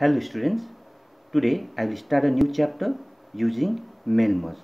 Hello students, today I will start a new chapter using mail merge.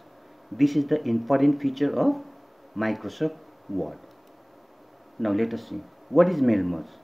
This is the important feature of Microsoft Word. Now let us see, what is mail merge?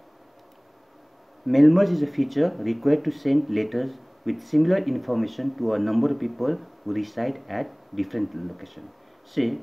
Mail merge is a feature required to send letters with similar information to a number of people who reside at different locations. Say,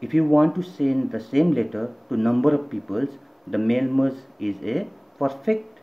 if you want to send the same letter to number of peoples, the mail merge is a perfect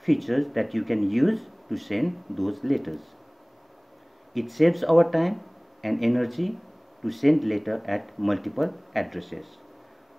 features that you can use to send those letters. It saves our time and energy to send letter at multiple addresses.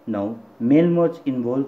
Now mail merge involve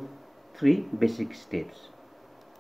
three basic steps.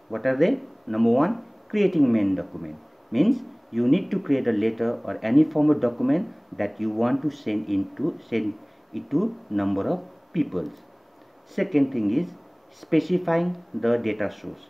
What are they? Number one, creating main document means you need to create a letter or any form of document that you want to send into send it to number of peoples. Second thing is specifying the data source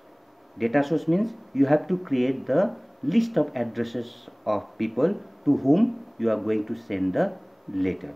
data source means you have to create the list of addresses of people to whom you are going to send the letter.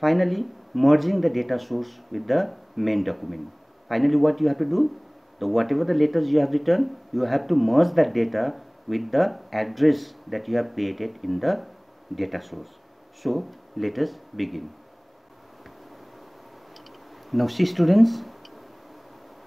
Finally merging the data source with the main document. Finally what you have to do? The whatever the letters you have written you have to merge that data with the address that you have created in the data source. So let us begin. Now see students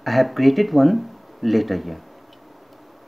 I have created one letter here.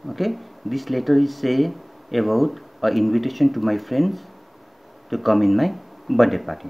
Okay? This letter is say about a invitation to my friends to come in my birthday party.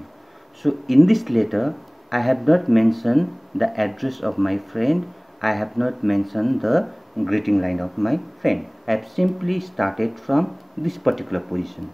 So in this letter I have not mentioned the address of my friend. I have not mentioned the greeting line of my friend. I have simply started from this particular position.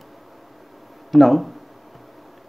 Now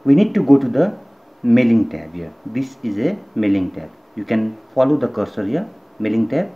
we need to go to the mailing tab here. This is a mailing tab. You can follow the cursor here mailing tab.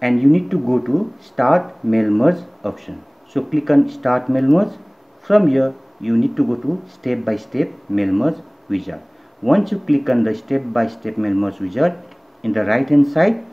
And you need to go to start mail merge option. So click on start mail merge. From here you need to go to step by step mail merge wizard. Once you click on the step by step mail merge wizard in the right hand side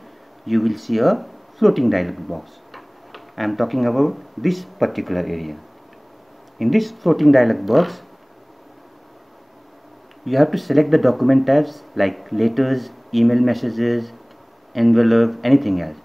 you will see a floating dialog box. I am talking about this particular area. In this floating dialog box you have to select the document tabs like letters email messages envelope anything else.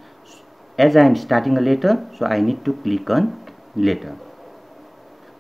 As I am starting a letter so I need to click on letter.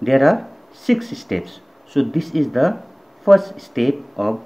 There are six steps. So this is the first step of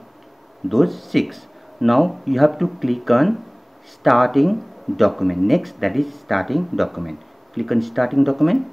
those six. Now you have to click on starting document. Next that is starting document. Click on starting document.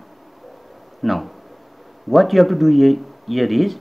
Now what you have to do here, here is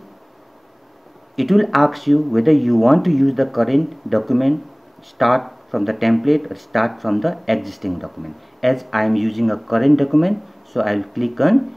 it will ask you whether you want to use the current document start from the template or start from the existing document. As I am using a current document so I will click on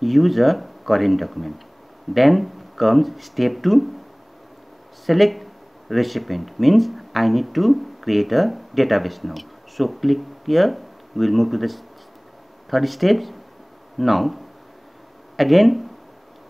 use a current document. Then comes step 2 select recipient. Means I need to create a database now. So click here we will move to the third steps. Now again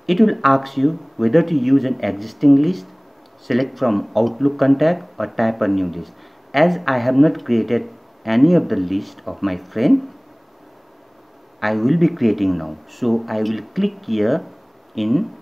it will ask you whether to use an existing list. Select from outlook contact or type a new list as I have not created any of the list of my friend I will be creating now. So I will click here in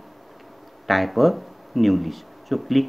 type a new list. So click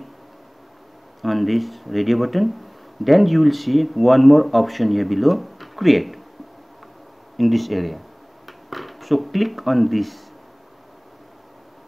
on this radio button. Then you will see one more option here below create in this area. So click on this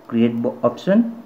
create option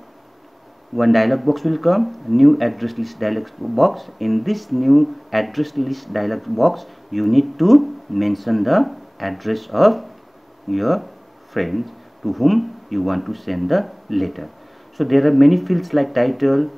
one dialog box will come. New address list dialog box. In this new address list dialog box you need to mention the address of your friends to whom you want to send the letter. So there are many fields like title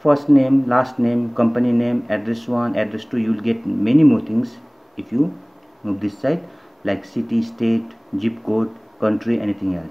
first name last name company name address 1 address 2 you will get many more things if you move this side like city state zip code country anything else.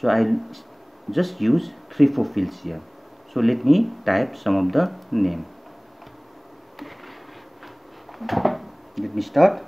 So i'll just use three four fields here so let me type some of the name. Let me start.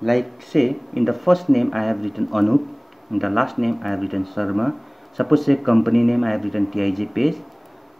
Like say in the first name I have written Anup in the last name I have written Sharma. Suppose say company name I have written TIJ Page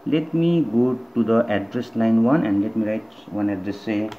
let me go to the address line 1 and let me write one address say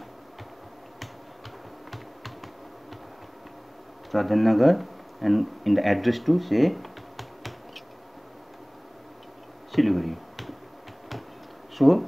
Pradhan Nagar and in the address to say Siliguri. So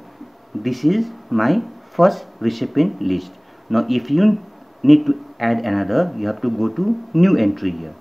this is my first recipient list. Now if you need to add another, you have to go to new entry here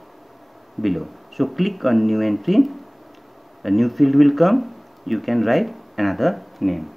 below. So click on new entry, a new field will come, you can write another name.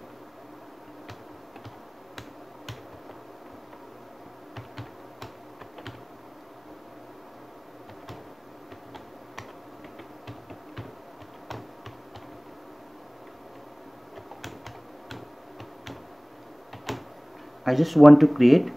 I just want to create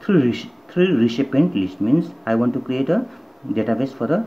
three, three recipient list means I want to create a database for the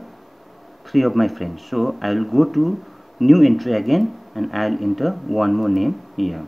three of my friends. So I will go to new entry again and I'll enter one more name here.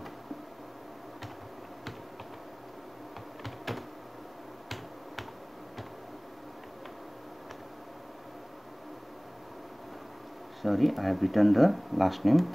Sorry I have written the last name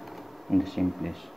in the same place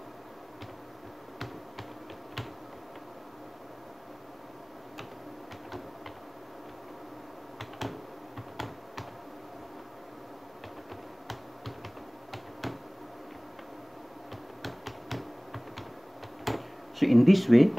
so in this way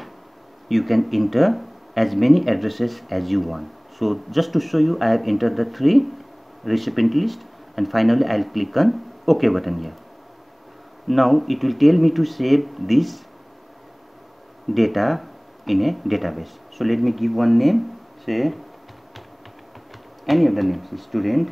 you can enter as many addresses as you want. So just to show you I have entered the three recipient list and finally I'll click on OK button here. Now it will tell me to save this data in a database. So let me give one name say any of the names student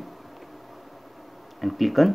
and click on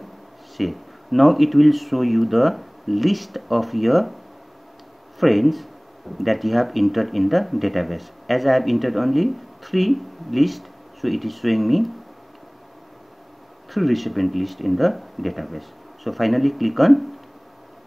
save. Now it will show you the list of your friends that you have entered in the database. As I have entered only three list so it is showing me three recipient list in the database. So finally click on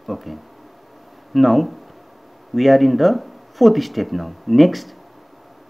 ok. Now we are in the fourth step now. Next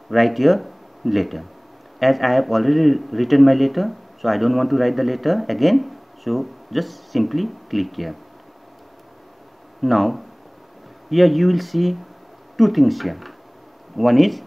write your letter. As I have already written my letter so I don't want to write the letter again. So just simply click here. Now here you will see two things here. One is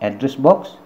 address box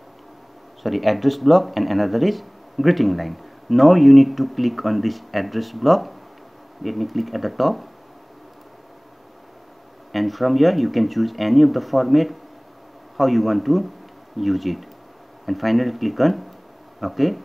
sorry address block and another is greeting line. Now you need to click on this address block. Let me click at the top. And from here you can choose any of the format how you want to use it. And finally click on ok.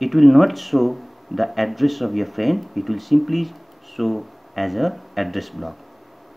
It will not show the address of your friend. It will simply show as a address block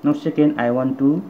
now second I want to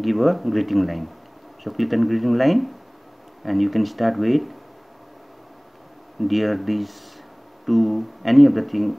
give a greeting line. So click on greeting line and you can start with dear this to any of the thing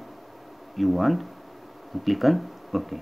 you want and click on ok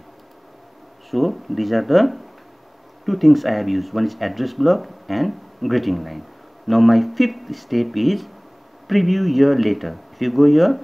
so these are the two things I have used. One is address block and greeting line. Now my fifth step is preview your letter. If you go here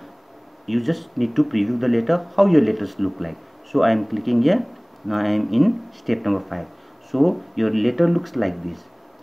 you just need to preview the letter how your letters look like so I am clicking here. Now I am in step number 5 so your letter looks like this.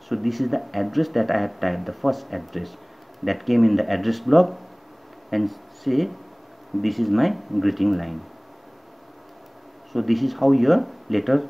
So this is the address that I have typed the first address that came in the address block. And say this is my greeting line. So this is how your letter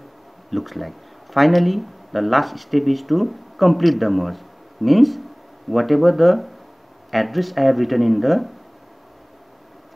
looks like. Finally the last step is to complete the merge. Means whatever the address I have written in the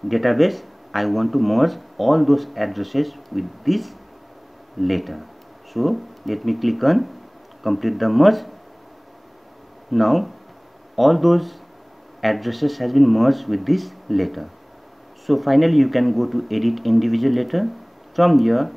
database I want to merge all those addresses with this letter. So let me click on complete the merge. Now all those addresses has been merged with this letter. So finally you can go to edit individual letter. From here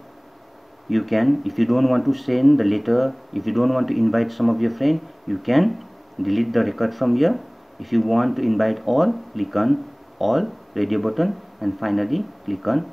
you can if you don't want to send the letter if you don't want to invite some of your friend you can delete the record from here. If you want to invite all click on all radio button and finally click on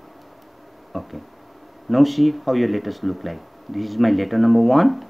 ok. Now see how your letters look like. This is my letter number one.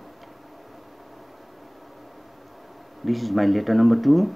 This is my letter number two.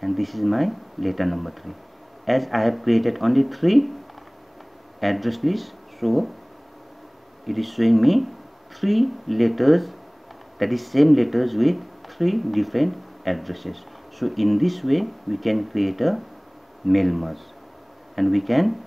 And this is my letter number three. As I have created only three address list so it is showing me three letters that is same letters with three different addresses so in this way we can create a mail merge. And we can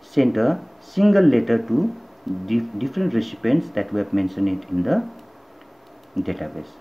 send a single letter to dif different recipients that we have mentioned it in the database.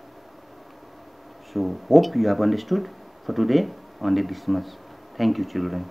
So hope you have understood for today only this much thank you children